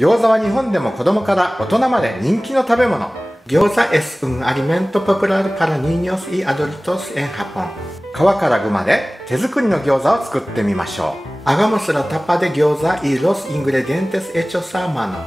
餃子は日本でも子供から大人まで人気の食べ物餃子 es un alimento popular para niños y adultos en Japón 皮から具まで手作りの餃子を作ってみましょう Hagamos la tapa de gyoza y los ingredientes hechos a mano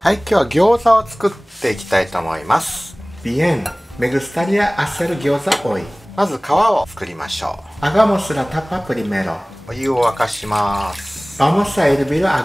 はい、今日は餃子を作っていきたいと思います Bien, me gustaría hacer gyoza hoy まず皮を作りましょう。お湯を沸かします。バモスアエルビルは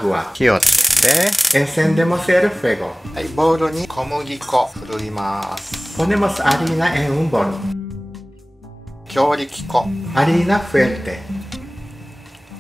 いボウルに小麦粉ふるいす。アリーナエンウル。強力粉。アリーナフェル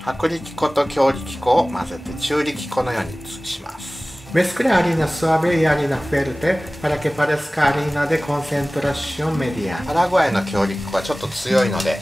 薄力粉と強力粉を混ぜて中力粉のようにします。Mezcla harina suave y harina fuerte para que parezca harina de concentración media. パラグアイの強力粉はちょっと強いので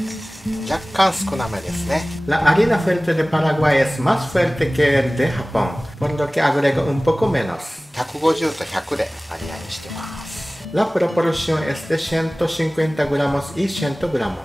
若干少なめですね。La harina fuerte de Paraguay es más fuerte que el de Japón, por lo que agrego un poco menos. 150と100で割合にしてます。La proporción es de 150 gramos y 100 gramos.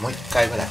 もう一回ぐらい。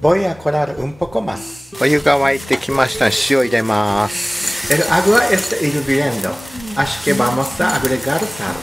Voy a colar un poco más. お湯が沸いてきました。塩入れます。El agua está hirviendo, así que vamos a agregar sal.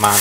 混ぜ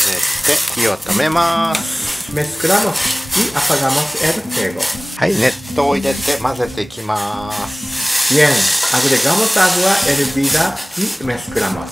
て火を止めます。Mezclamos y apagamos el fuego. はい、熱湯を入れて混ぜていきます。Bien, agregamos agua hervida y mezclamos.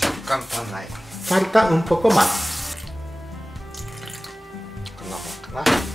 若干足んない。Falta un poco más.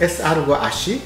Es algo así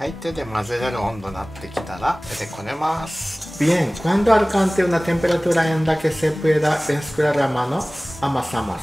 はい手で混ぜれる温度になってきたら手でこねます Bien, cuando alcance una temperatura en la que se pueda mezclar a mano, amasamos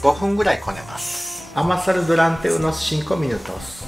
5分ぐらいこねます Amasar durante unos 5 minutos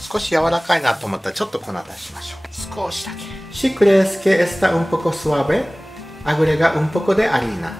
少し柔らかいなと思ったらちょっと粉出しましょう少しだけ Si crees que está un poco suave, agrega un poco de harina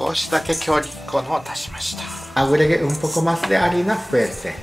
少しだけ強力粉を足しました。アグレゲウンポコマスでありなフェーセ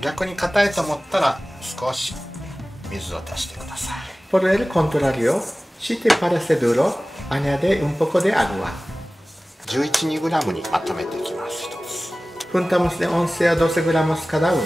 逆に硬いと思ったら少し水を足してください。ポルエルコントラリオシテパラセドゥロアニャデウンポコデアグワ 112g にまとめていきます。1つフンタでオンアドセグラムスカダウの。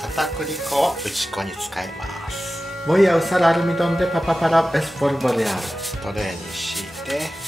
片栗粉を打ち粉に使います。Voy a usar almidón de papa para espolvorear.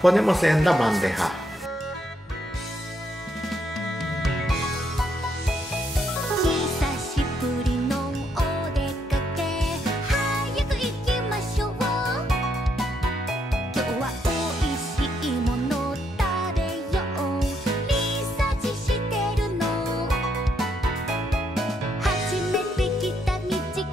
Ponemos en la bandeja.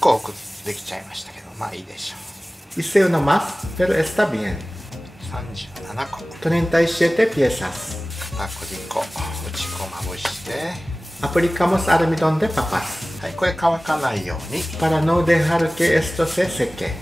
構くっできちゃいましたけどまあいいでしょう。一斉のマス、ペルエスタビエン。37個。トレンタイシエテピエサス。片栗粉内粉まぶして。アプリカモスアルミドンでパパス。はいこれ乾かないように。パラノーデハルケエストセセケ。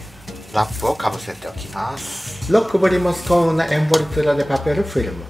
ラップをかぶせておきます。ロックボリモスコーンのエンボルトゥラでパペルフィルム。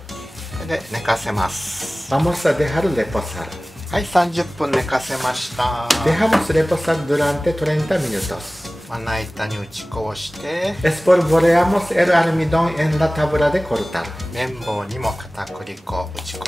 それで寝かせます。バモスアデハルレポサル。はい、三十分寝かせました。デハムスレポサドランテトレンタミニュス。まな板に打ち粉をして。エスポルボレアモスエルアルミドンエンラタブラでコルタル。綿棒にも片栗粉打ち粉を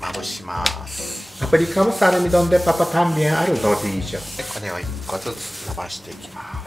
まぶします。アプリカムスアルミドンでパパタンビエンアルドディージョ。で、これを一個ずつ伸ばしていきま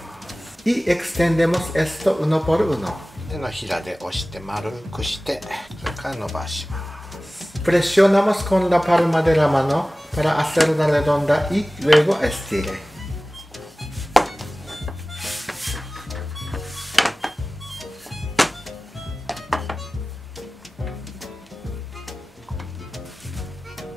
す。イエクステンデモスエストウノポルウノ。手のひらで押して丸くして、中伸ばします。プレッシオナマスコンラパルマデラマの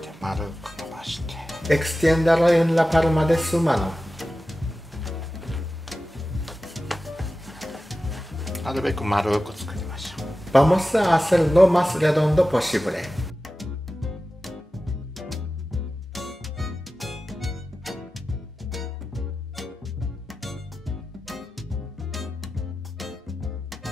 で丸く伸ばして Extiéndalo en la palma de su mano なるべく丸く作りましょう Vamos a hacer lo más redondo posible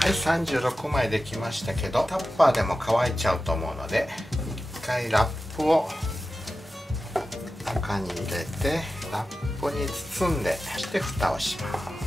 はい36枚できましたけどタッパーでも乾いちゃうと思うので一回ラップを中に入れてラップに包んでそして蓋をします。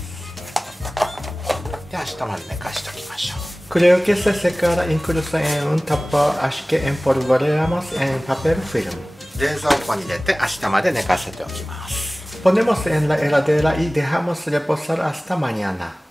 で明日まで寝かしておきましょう。 Creo que se secará incluso en tupper así que envolveremos en papel film。冷蔵庫に入れて明日まで寝かせておきます Ponemos en la heladera y dejamos reposar hasta mañana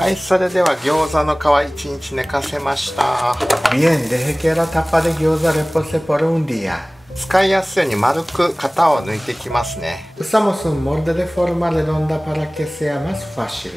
はいそれでは餃子の皮一日寝かせました。ビエンデヘケラタパで餃子レポセポルンディア。使いやすいように丸く型を抜いていきますね。ウサモスンモルデデフォルマレロンダパラケセアマスファシル。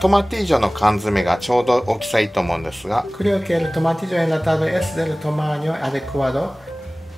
トマティージョの缶詰がちょうど大きさいいと思うんですが。クリオケルトマティージョエラタルエスデルトマーニョアデクワド。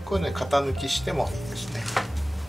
こういうのに型抜きしてもいいですね。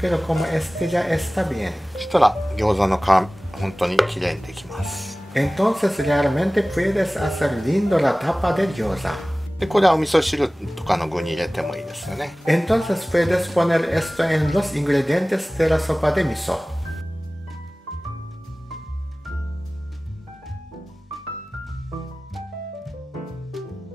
ペロコモエステジャエスタビエン。そしたら餃子の缶本当にきれいにできます。Entonces realmente puedes hacer lindo la tapa de gyoza. でこれはお味噌汁とかの具に入れてもいいですよね。Entonces puedes poner esto en los ingredientes de la sopa de miso.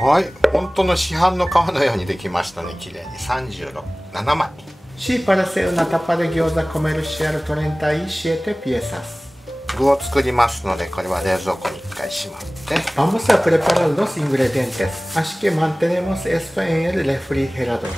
はい、本当の市販の皮のようにできましたね、綺麗に36七枚。 Sí, parece una tapa de gyoza comercial, treinta y siete piezas。具を作りますので、これは冷蔵庫に一回しまって。 Vamos a preparar los ingredientes。 Así que mantenemos esto en el refrigerador。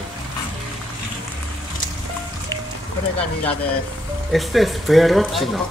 これがニラです。 Esto es puerro chino。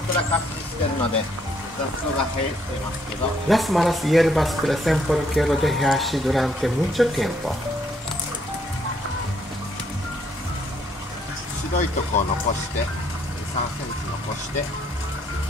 Las malas hierbas crecen porque lo dejé así durante mucho tiempo. 白いとこを残して2、3センチ残して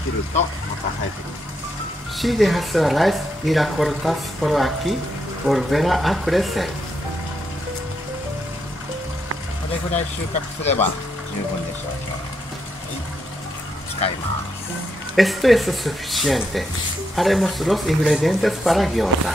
切るとまた生えてきます。Si dejas la raíz y la cortas por aquí, volverá a crecer. これぐらい収穫すれば十分でしょう。使います。Esto es suficiente. Haremos los ingredientes para gyoza.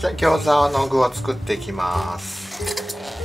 じゃあ餃子の具を作っていきます。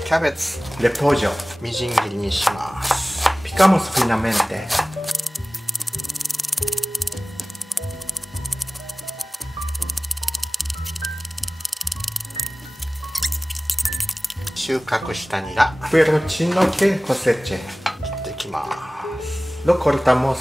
キャベツ。レポージョ。みじん切りにします。ピカモスフィナメンテ。収穫したニラ。ペロチノケコセチェ。切っていきます lo cortamos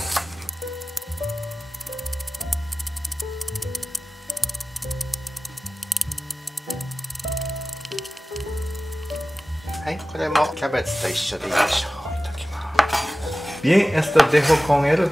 はいこれもキャベツと一緒でいいでしょう。いただきす。bien esto dejo con el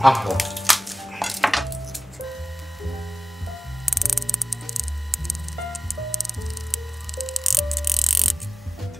アホ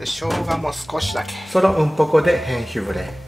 生姜も少しだけ。それ、うんぽこで変ヒブレ。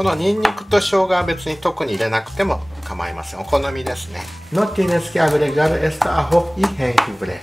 このにんにくと生姜は別に特に入れなくても構いません。お好みですね。ノティネスキャブレガルエスタアホイヘンブレ。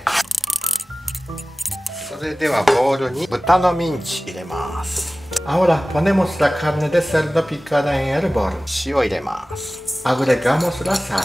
それではボウルに豚のミンチ入れます。あほら、骨もすらラカルネデセルドピッカダエンエるボウル。塩入れます。あグれガモスラサル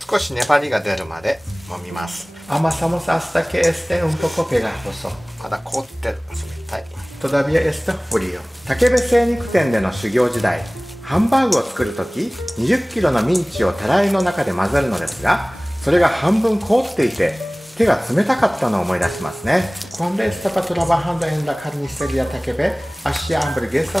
少し粘りが出るまで揉みます。甘さもさすだけエステウンポペが細。まだ凍ってる。冷たい。トダビアエステフリオ。竹部精肉店での修行時代。ハンバーグを作る時2 0キロのミンチをたらいの中で混ぜるのですがそれが半分凍っていて手が冷たかったのを思い出しますね。コンデスタパトラバハンダエンダカルニステリアタケベアシアンブルゲサ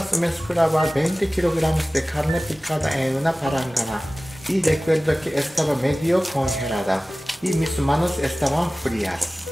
スメスクラバー20キログラムカルネピカダエウナパランガナ。イレクエルドキエスタバメディオコンヘラダイミスマノスエスタバンフリアス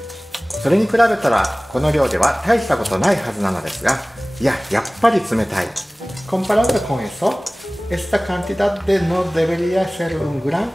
それに比べたらこの量では大したことないはずなのですがいややっぱり冷たい。comparado con eso, esta cantidad de no debería ser un gran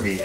リー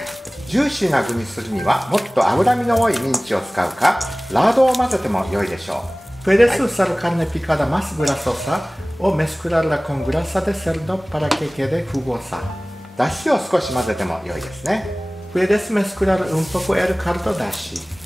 ジューシーな具にするにはもっと脂身の多いミンチを使うかラードを混ぜても良いでしょう。ペレスサルカネピカダマスグラソサをメスクララコングラサデセルドパラケケデフゴサ。だしを少し混ぜても良いですね。ペレスメスクラルウンポコエルカルトだし。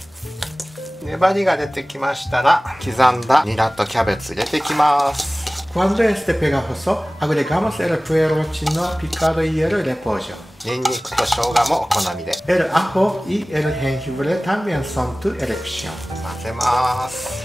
粘りが出てきましたら刻んだニラとキャベツ入れていきます。クワンドエステペガホソアグレガマスエルプエロチンのピカドイエルレポージョニンニクと生姜もお好みで。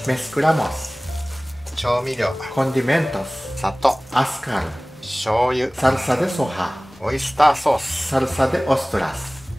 メスクラモス。調味料。コンディメント砂糖。アスカル。醤油。サルサでソハ。オイスターソース。サルサでオストラス。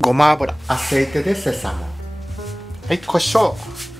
ごま油。アセイテでセサモはい胡椒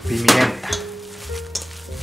pimienta.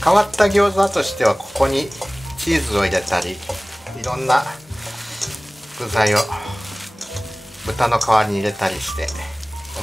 変わった餃子としてはここにチーズを入れたりいろんな具材を豚の代わりに入れたりして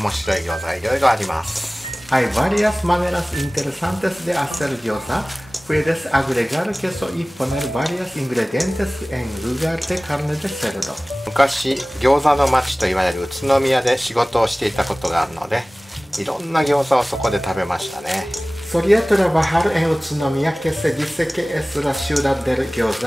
面白い餃子いろいろあります Hay varias maneras interesantes de hacer gyoza. Puedes agregar queso y poner varios ingredientes en lugar de carne de cerdo. 昔餃子の町と言われる宇都宮で仕事をしていたことがあるのでいろんな餃子をそこで食べましたね。そりゃとらばはるえうつのみやけせぎせけえすらしゅうらでる餃子。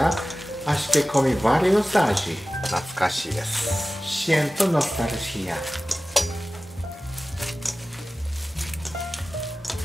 あしてこみバリウサージ懐かしいです。シエンとノスタルシア。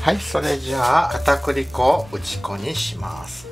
はいそれじゃあ片栗粉を打ち粉にします。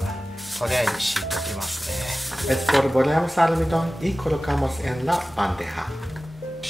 トれに敷いておきますね。エスポルボレアムサルミドンイコルカモスエンラバンデハ。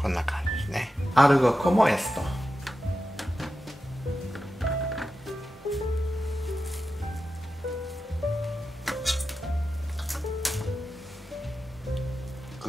こんな感じですね。アルゴコモエスト。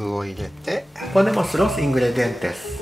を入れて。ポネモスロスイングレデンテス。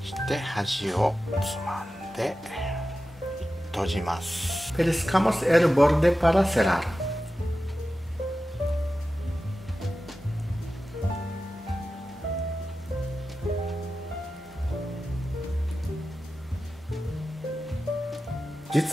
そして端をつまんで閉じます。ペリスカモスエルボルデパラセラ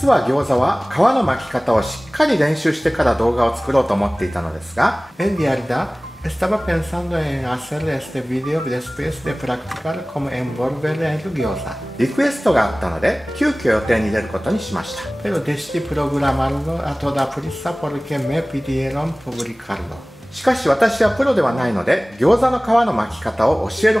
実は餃子は皮の巻き方をしっかり練習してから動画を作ろうと思っていたのですが En realidad estaba pensando en hacer este video después de practicar cómo envolver el gyoza リクエストがあったので急遽予定に入れることにしました Pero decidí programarlo a toda prisa porque me pidieron publicarlo しかし私はプロではないので餃子の皮の巻き方を教える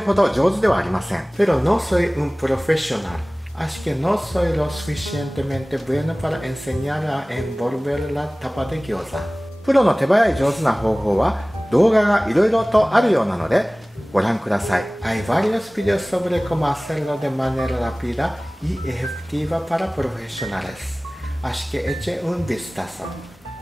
ほど上手ではありません Pero no soy un profesional Así que no soy lo suficientemente bueno para enseñar a envolver la tapa de gyoza プロの手早い上手な方法は動画がいろいろとあるようなのでご覧ください Hay varios videos sobre cómo hacerlo de manera rápida y efectiva para profesionales Así que eche un vistazo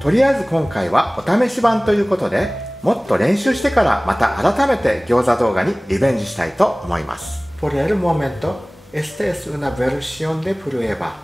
とりあえず今回はお試し版ということでもっと練習してからまた改めて餃子動画にリベンジしたいと思います Por el momento esta es una versión de prueba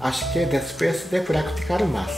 así que después de practicar más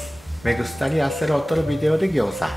me gustaría hacer otro video de gyoza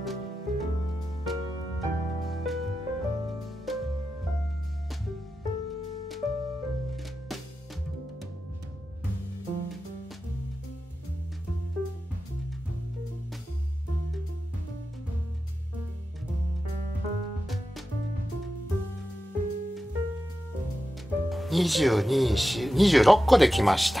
26個できました。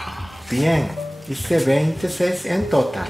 Bien, hice 26 en total.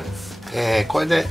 え、これで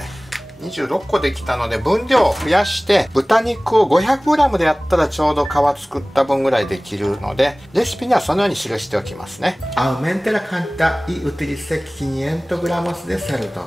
26個できたので分量を増やして豚肉を 500g でやったらちょうど皮作った分ぐらいできるのでレシピにはそのように記しておきますね。 Aumenté la cantidad y utilicé quinientos gramos de cerdo。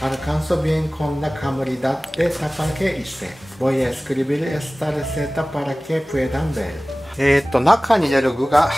Alcanza bien con la cantidad de tapas que hice。 Voy a escribir esta receta para que puedan ver。え、っと中に入れる具が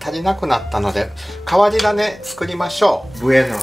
足りなくなったので変わり種作りましょう。ブエノ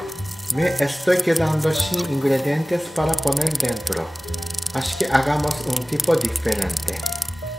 メエストイケダンドシイングレデンテスパラポネデントロ。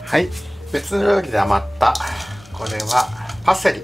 はい。別の料理で余ったこれはパセリ。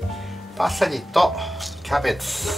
パセリとキャベツ。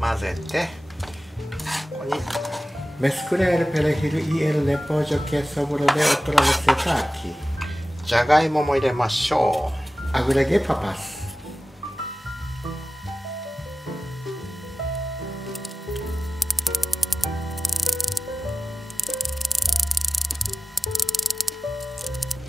混ぜてここに。メスクレールペレヒルイエルネポージョケソブロで衰えラレセキーじゃがいもも入れましょう。Agregue papas.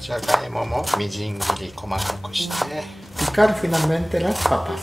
じゃがいももみじん切り細かくして picar finalmente las papas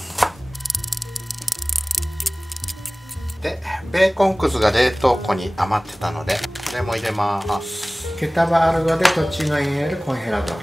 でベーコンくずが冷凍庫に余ってたのでこれも入れます quedaba algo de tocino en el congelador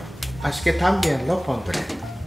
así que también lo pondré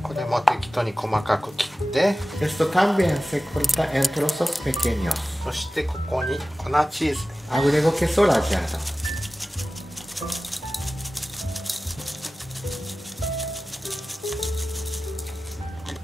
これも適当に細かく切って esto también se corta en trozos pequeños そしてここに粉チーズ agrego queso rallado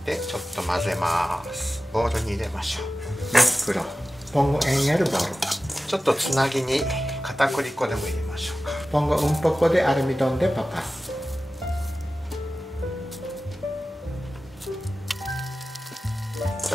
でちょっと混ぜますボウルに入れましょう mezclo pongo en el bol ちょっとつなぎに片栗粉でも入れましょうか pongo un poco de almidón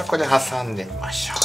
これ挟んでみましょ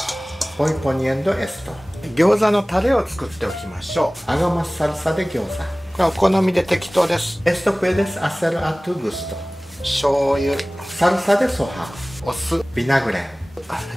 うポイポニエンドエスト餃子のタレを作っておきましょうアガマサルサで餃子これお好みで適当ですエストクエですアセルアトゥグスト醤油サルサでソハお酢ビナグレ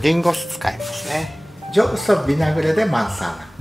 リンゴ酢使いますねジョウビナグレでマン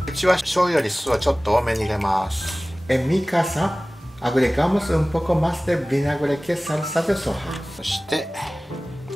うちは醤油より酢をちょっと多めに入れます en mi casa agregamos un poco más de vinagre que salsa de soja そして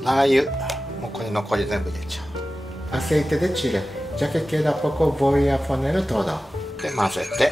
ラー油もうこれ残り全部入れちゃう aceite de chile ya que queda poco voy a poner todo で混ぜて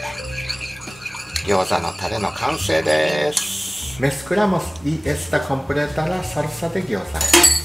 餃子のタレの完成です Mezclamos y está completa la salsa de gyoza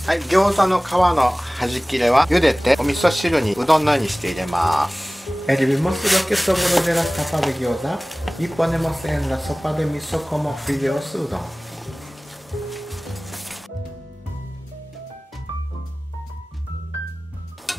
はい、餃子の皮の端切れは茹でてお味噌汁にうどんのようにして入れます Hervimos lo que sobró de la tapa de gyoza y ponemos en la sopa de miso como fideos udon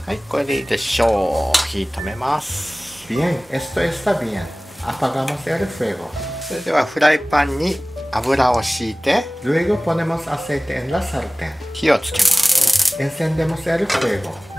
はい、これでいいでしょう火止めます Bien, esto está bien apagamos el fuego それではフライパンに油を敷いて Luego ponemos aceite en la sartén 火をつけます Encendemos el fuego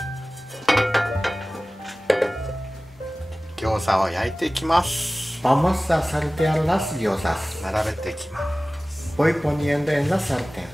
餃子焼いていきます。バモスサ,サルテアンラス餃子並べていきます。ボイポニエンドンラサルテン。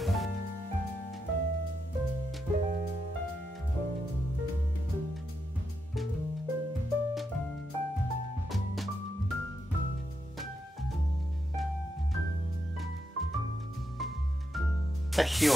じゃ火を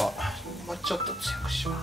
もうちょっと強くしま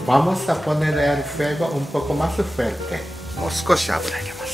す。 Vamos a poner el fuego un poco más fuerte。もう少し油入れます。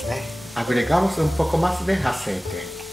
Agregamos un poco más de aceite.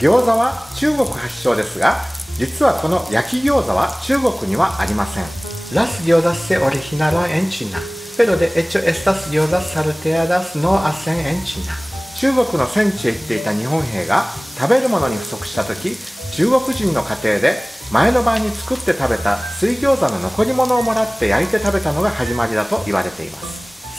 餃子は中国発祥ですが実はこの焼き餃子は中国にはありません Las gyozas se originaron en China pero de hecho estas gyozas salteadas no hacen en China 中国の戦地へ行っていた日本兵が食べるものに不足した時中国人の家庭で前の晩に作って食べた水餃子の残り物をもらって焼いて食べたのが始まりだと言われています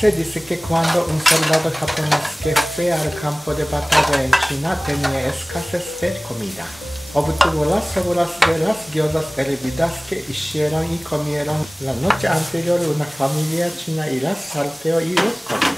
Se dice que cuando un soldado japonés que fue al campo de batalla en China tenía escasez de comida, obtuvo las sobras de las gyozas hervidas que hicieron y comieron la noche anterior una familia china y las salteó y los comió.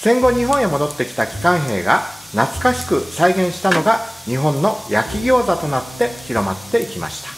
戦後日本へ戻ってきた機関兵が懐かしく再現したのが日本の焼き餃子となって広まっていきました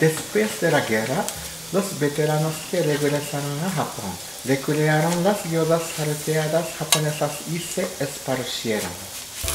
Después de la guerra, los veteranos que regresaron a Japón recrearon las gyozas salteadas japonesas y se esparcieron.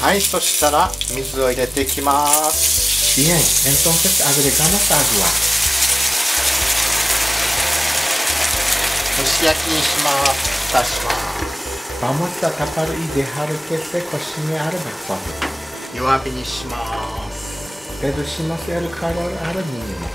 はいそしたら水を入れていきます Bien, entonces agregamos agua. 蒸し焼きにします蓋します Vamos a tapar y dejar que se cocine al vapor. 弱火にします Reducimos el calor al mínimo.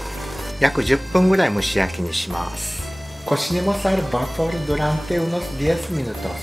約10分ぐらい蒸し焼きにします Cocinemos al vapor durante unos 10 minutos. ¡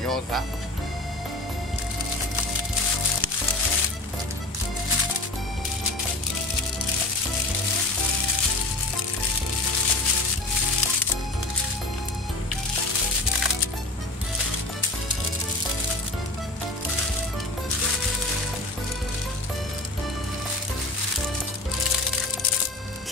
餃子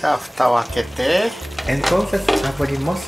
ゃあ蓋を開けて。Entonces abrimos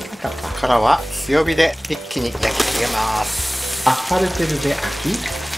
からは強火で一気に焼き上げます。アサルテルで焼き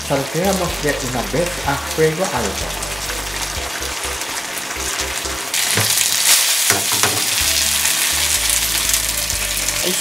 サルテラで今ベースアフレグアルト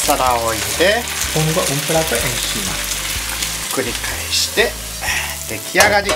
皿を置いて。今後ンプラトエンシマ繰り返して。出来上がり。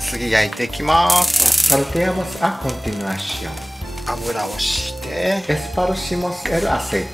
次焼いていきます。Salteamos a continuación. 油をして Esparcimos el aceite.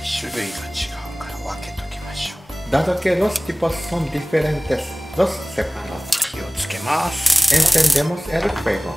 種類が違うから分けときましょ Dado que los tipos son diferentes, los separo. う火をつけます Encendemos el fuego.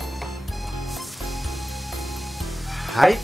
はい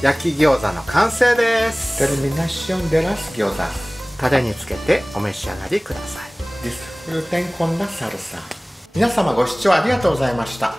焼き餃子の完成です Terminación de las gyozas. タにつけてお召し上がりください。皆様ご視聴ありがとうございました。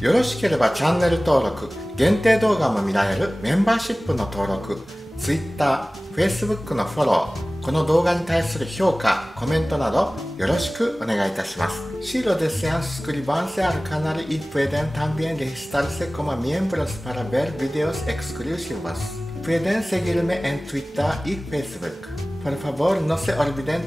よろしければチャンネル登録。限定動画も見られるメンバーシップの登録。TwitterFacebook のフォロー。この動画に対する評価コメントなどよろしくお願いいたします。シーロデセアンスクリバンセアルカナルイプエデンタンビエンデヒスタルセコマミエンブロスパラベルビデオスエクスクリューシブス。Pueden seguirme en Twitter y Facebook. Por favor, no se olviden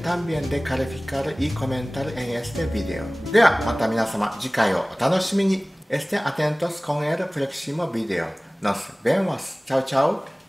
también de calificar y comentar en este video. では、また皆様、次回をお楽しみに。Estén atentos con el próximo video. Nos vemos. Chao, chao.